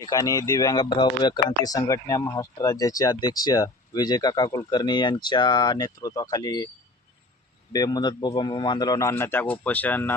ठिकाणी दिव्यांग भव्य क्रांती संघटना महाराष्ट्र राज्याचे अध्यक्ष विजय काका कुलकर्णी यांच्या नेतृत्वाखाली बेमुदत बोबा आंदोलन अन्नत्याग उपोषण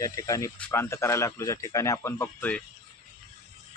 या ठिकाणी प्रांत करायला लागलो ज्या ठिकाणी आपण बघतोय.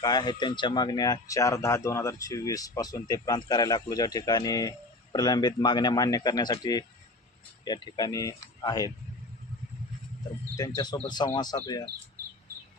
काय आहे त्यांच्या मागण्या? चार दहा दोन हजार चोवीसपासून ते प्रांत करायला अकलूच्या ज्या ठिकाणी प्रलंबित मागण्या मान्य करण्यासाठी या ठिकाणी आहेत. तर त्यांच्यासोबत संवाद साधूया.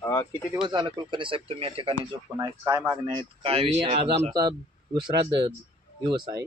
अं, किती दिवस झालं कुलकर्णी साहेब तुम्ही या ठिकाणी झोपून आहे काय मागण्या आहेत काय मी विषय आहे आज तुमचा? आमचा दुसरा द दिवस आहे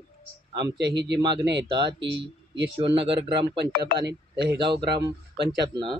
आमच्या ही जी मागण्या येतात ती यशवंतनगर ग्रामपंचायत आणि दहेगाव ग्रामपंचायतनं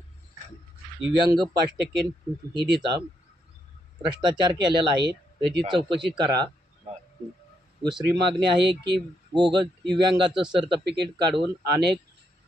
दिव्यांग पाच टक्के निधीचा भ्रष्टाचार केलेला आहे त्याची. चौकशी करा. दुसरी मागणी आहे की बोगस दिव्यांगाचं सर्टिफिकेट काढून अनेक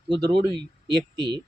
उदरूड व्यक्ती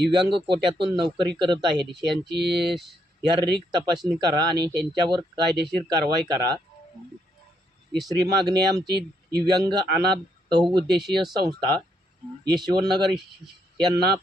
दिव्यांग कोट्यातून नोकरी करत आहेत. यांची शारीरिक तपासणी करा आणि यांच्यावर कायदेशीर कारवाई करा. तिसरी मागणी आमची दिव्यांग अनाथ बहुउद्देशीय संस्था. यशवंतनगर यांना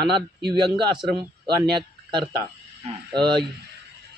अनाथ दिव्यांग आश्रम आणण्याकरता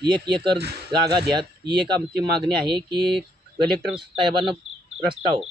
एक एकर जागा द्या. ही एक आमची मागणी आहे की कलेक्टर साहेबांना प्रस्ताव.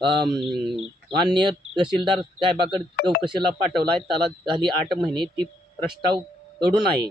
मान्य तहसीलदार साहेबाकडे चौकशीला पाठवला आहे त्याला झाली आठ महिने. ती प्रस्तावकडून आहे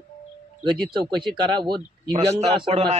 त्याची चौकशी करा व दिव्यांग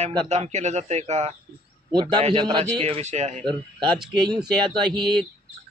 मुद्दाम केलं जातंय का? मुद्दाम हे याच्यात म्हणजे राजकीय विषय आहे. तर राजकीय हिंसेचा ही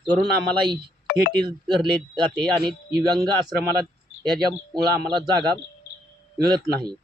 करून आम्हाला हे टील धरले जाते आणि दिव्यांग आश्रमाला त्याच्यामुळं आम्हाला जागा मिळत नाही.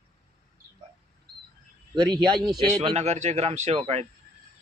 तरी ह्या हिंसे यशवंतनगरचे ग्रामसेवक आहेत.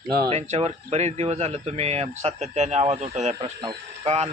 त्यांच्यावर बरेच दिवस झाले तुम्ही सातत्याने आवाज उठवत आहे प्रश्नावर. का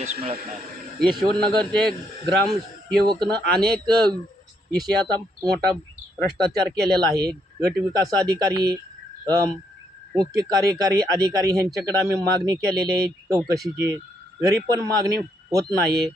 यश मिळत नाही? यशवंतनगरचे ग्रामसेवकनं अनेक विषयाचा मोठा भ्रष्टाचार केलेला आहे. गट विकास अधिकारी अम, मुख्य कार्यकारी अधिकारी ह्यांच्याकडे आम्ही मागणी केलेली आहे चौकशीची. तरी पण मागणी होत नाही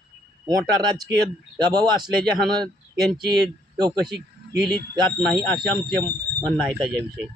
मोठा राजकीय दबाव असल्याच्या ह्यानं यांची चौकशी केली जात नाही असे आमचे म्हणणं आहे त्याच्याविषयी.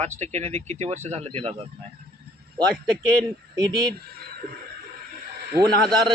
पाच टक्के निधी किती वर्ष झालं दिला जात नाही? पाच टक्के निधी दोन हजार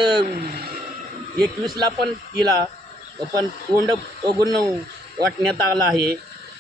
एकवीसला पण दिला. पण तोंड बघून वाटण्यात आला आहे.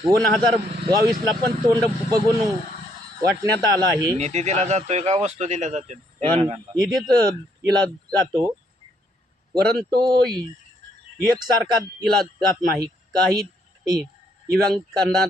दोन हजार बावीसला पण तोंड बघून वाटण्यात आला आहे. निधी दिला जातोय का? वस्तू दिल्या जाते? निधीच दिला जातो. परंतु एकसारखा दिला जात नाही. काही दिव्यांगांना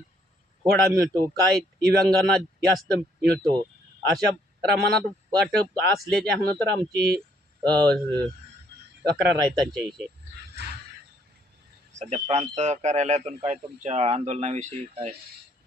थोडा मिळतो काय दिव्यांगांना जास्त मिळतो. अशा प्रमाणात वाटप असल्याच्या तर आमची तक्रार आहे त्यांच्याविषयी. सध्या प्रांत कार्यालयातून काय तुमच्या आंदोलनाविषयी काय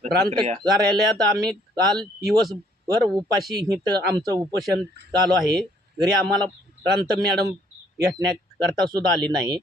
प्रांत? कार्यालयात आम्ही काल दिवसभर उपाशी इथं आमचं उपोषण चालू आहे. घरी आम्हाला प्रांत मॅडम भेटण्याकरता सुद्धा आली नाही.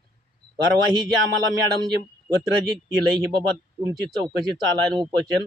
परवा ही जी आम्हाला मॅडम जे पत्र जे दिलं ही बाबा तुमची चौकशी चालू आहे आणि उपोषण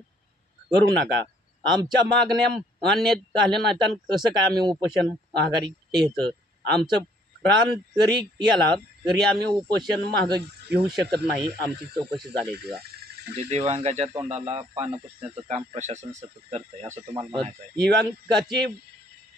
करू नका. आमच्या मागण्या मान्य झाल्या नाहीत आणि कसं काय आम्ही उपोषण माघारी घ्यायचं? आमचं प्राण जरी गेला तरी आम्ही उपोषण मागं घेऊ शकत नाही आमची चौकशी झाल्याशिवाय म्हणजे दिव्यांगाच्या तोंडाला पानं पुसण्याचं काम प्रशासन सतत करतंय असं तुम्हाला म्हणायचं आहे दिव्यांगाची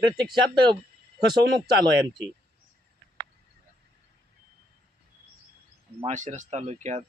प्रत्यक्षात फसवणूक चालू आहे आमची. माळशिरस तालुक्यात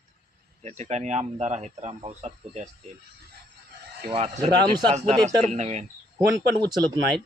या ठिकाणी आमदार आहेत. रामभाऊ सातपुते असतील किंवा आता राम खासदार सातपुते तर- असतील नवीन. फोन पण उचलत नाहीत.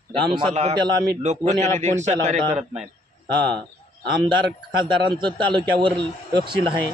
म्हणजे राम तुम्हाला सातपुत्याला आम्ही पुण्याला लोकप्रतिनिधी फोन केला सहकार्य होता. करत नाहीत. हा आमदार खासदारांचं तालुक्यावर लक्षील आहे.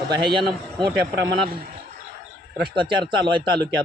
आता ह्याच्यानं मोठ्या प्रमाणात भ्रष्टाचार चालू आहे तालुक्यात.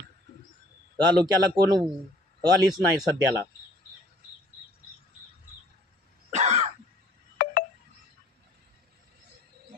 तालुक्याला कोण आलीच नाही सध्याला.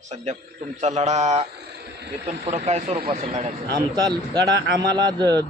सध्या तुमचा लढा इथून पुढं काय स्वरूप असेल लढ्याचं? आमचा लढा आम्हाला ज-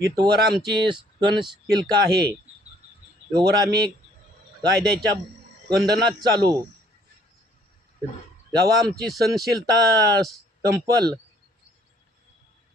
इथवर आमची सहनशीलता आहे. एवढं आम्ही कायद्याच्या बंधनात चालू. जेव्हा आमची सहनशीलता संपल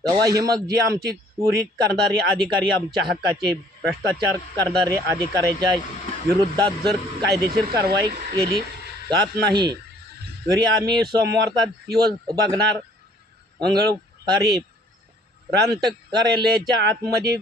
तेव्हा ही मग जी आमची चोरी करणारे अधिकारी आमच्या हक्काचे भ्रष्टाचार करणारे अधिकाऱ्याच्या विरुद्धात जर कायदेशीर कारवाई केली जात नाही तरी आम्ही सोमवारचा दिवस बघणार. मंगळवारी प्रांत कार्यालयाच्या आतमध्ये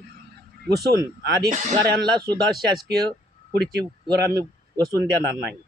घुसून अधिकाऱ्यांना सुद्धा शासकीय खुर्ची वर आम्ही बसून देणार नाही.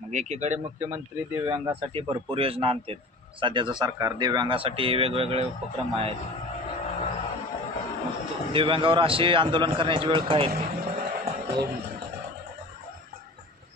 मग एकीकडे मुख्यमंत्री दिव्यांगासाठी भरपूर योजना आणतात. सध्याचं सरकार दिव्यांगासाठी वेगवेगळे उपक्रम आहेत. दिव्यांगावर अशी आंदोलन करण्याची वेळ काय येते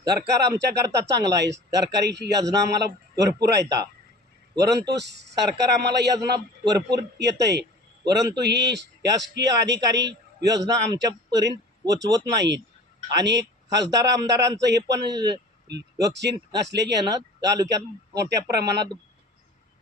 सरकार आमच्याकरता चांगलं आहे. सरकारीची योजना आम्हाला भरपूर आहेत. परंतु सरकार आम्हाला योजना भरपूर येत आहे परंतु ही शासकीय अधिकारी योजना आमच्यापर्यंत पोचवत नाहीत. आणि खासदार आमदारांचं हे पण वक्सीन असल्याच्यानं तालुक्यात मोठ्या प्रमाणात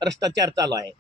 भ्रष्टाचार चालू आहे.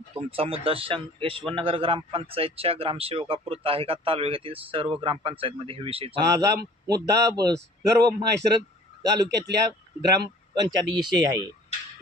तुमचा मुद्दा शं यशवंतनगर ग्रामपंचायतच्या ग्रामसेवकापुरता आहे का? तालुक्यातील सर्व ग्रामपंचायतमध्ये हे विषय चालू? माझा मुद्दा ब- सर्व माहेश्वर तालुक्यातल्या ग्रामपंचायतीविषयी आहे.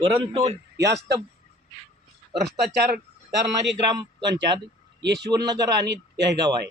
परंतु जास्त भ्रष्टाचार करणारी ग्रामपंचायत यशवंतनगर आणि दहेगाव आहे.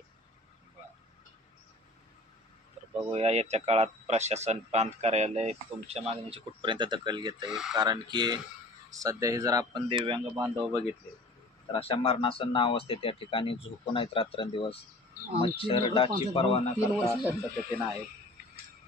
तर बघूया येत्या काळात प्रशासन प्रांत कार्यालय तुमच्या मागणीची कुठपर्यंत दखल घेत आहे कारण की सध्या हे जर आपण दिव्यांग बांधव बघितले तर अशा मरणासन अवस्थेत त्या ठिकाणी झोपून आहेत रात्रंदिवस. मच्छर डाची तीन वर्ष करता. पद्धतीनं आहेत.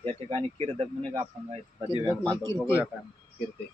या ठिकाणी किर्दक म्हणून एक अपंग आहेत? दिव्यांग बांधव. बघूया काय किर्ते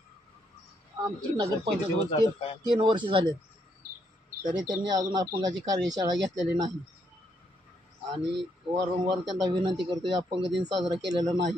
आमची नगरपंचायत तीन? तीन वर्ष झाले तरी त्यांनी अजून अपंगाची कार्यशाळा घेतलेली नाही. आणि वारंवार त्यांना विनंती करतो अपंग दिन साजरा केलेला नाही.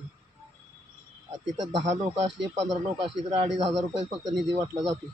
तिथं दहा लोक असले पंधरा लोक असले तर अडीच हजार रुपये फक्त निधी वाटला जातो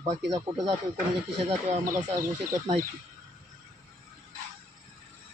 बाकीचा कुठं जातो कोणाच्या खिशात जातो आम्हाला सांगू शकत नाही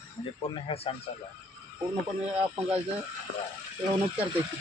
म्हणजे पूर्ण हे सण चालू आहे. पूर्णपणे अपंगाचं मिळवणूक करते ती.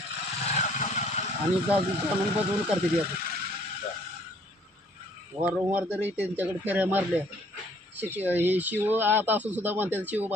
आणि म्हणून बदलून करते ती आपण वारंवार तरी त्यांच्याकडे फेऱ्या मारल्या. शिक्ष हे शिव आत असून सुद्धा म्हणतात शिव